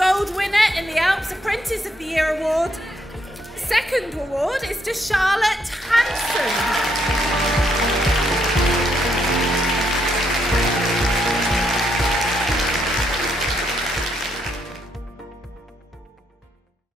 gold winner in the Alps Apprentice of the Year award. Second award is to Charlotte Hanson.